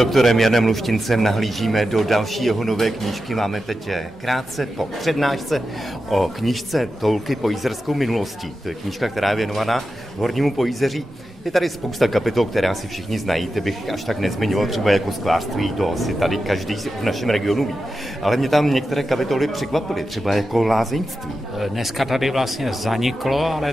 doktorem Janem Luštincem nahlížíme do další jeho nové knížky. Máme teď krátce po přednášce o knížce Tolky po jízerskou minulostí. To je knížka, která je věnovaná hornímu pojízeří. Je tady spousta kapitol, které asi všichni znají, ty bych až tak nezmiňoval, třeba jako sklářství, to asi tady každý v našem regionu ví. Ale mě tam některé kapitoly překvapily, třeba jako lázeňství. Dneska tady vlastně zaniklo, ale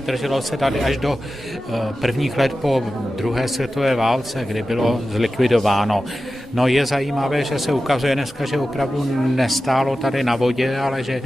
drželo se tady až do eh, prvních let po druhé světové válce, kdy bylo zlikvidováno. No je zajímavé, že se ukazuje dneska, že opravdu nestálo tady na vodě, ale že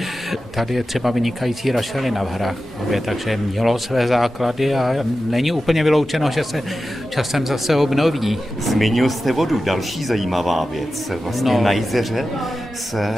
tady je třeba vynikající rašelina v Hrachově, takže mělo své základy a není úplně vyloučeno, že se časem zase obnoví. Zmínil jste vodu, další zajímavá věc. Vlastně no, na jezeře se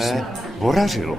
vorařilo.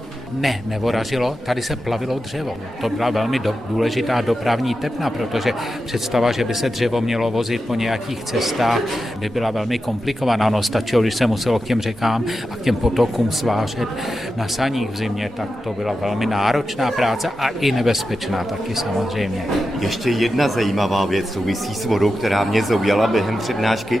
Ne, nevoražilo, tady se plavilo dřevo. To byla velmi do, důležitá dopravní tepna, protože představa, že by se dřevo mělo vozit po nějakých cestách, by byla velmi komplikovaná. No stačilo, když se muselo k těm řekám a k těm potokům svářet na saních v zimě, tak to byla velmi náročná práce a i nebezpečná taky samozřejmě. Ještě jedna zajímavá věc souvisí s vodou, která mě zaujala během přednášky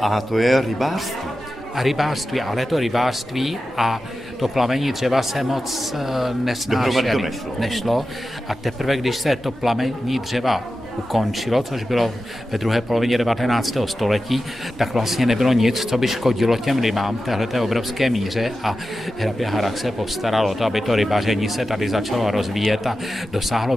a to je rybářství. A rybářství, ale to rybářství a to plamení dřeva se moc eh, nesnášelo. nešlo. nešlo. A teprve, když se to plamení dřeva ukončilo, což bylo ve druhé polovině 19. století, tak vlastně nebylo nic, co by škodilo těm rybám téhleté obrovské míře a hrabě Harach se postaral o to, aby to rybaření se tady začalo rozvíjet a dosáhlo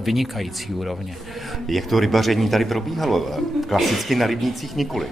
vynikající úrovně. Jak to rybaření tady probíhalo? Klasicky na rybnících nikoli.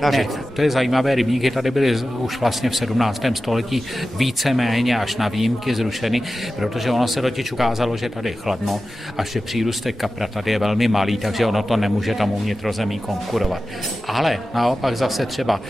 Ne, to je zajímavé, rybníky tady byly už vlastně v 17. století víceméně až na výjimky zrušeny, protože ono se totiž ukázalo, že tady je chladno a že přírůstek kapra tady je velmi malý, takže ono to nemůže tomu vnitrozemí konkurovat. Ale naopak zase třeba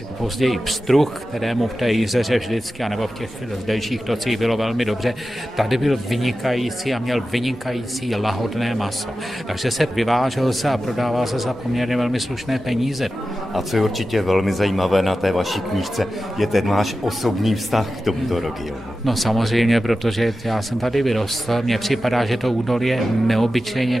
později pstruh, kterému v té jízeře vždycky, anebo v těch delších tocích bylo velmi dobře, tady byl vynikající a měl vynikající lahodné maso. Takže se vyvážel se a prodával se za poměrně velmi slušné peníze. A co je určitě velmi zajímavé na té vaší knížce, je ten váš osobní vztah k tomuto regionu. No samozřejmě, protože já jsem tady vyrostl, mně připadá, že to údolí je neobyčejně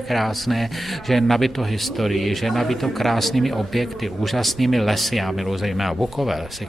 krásné, že je nabito historii, že je nabito krásnými objekty, úžasnými lesy, já miluji zejména bukové lesy,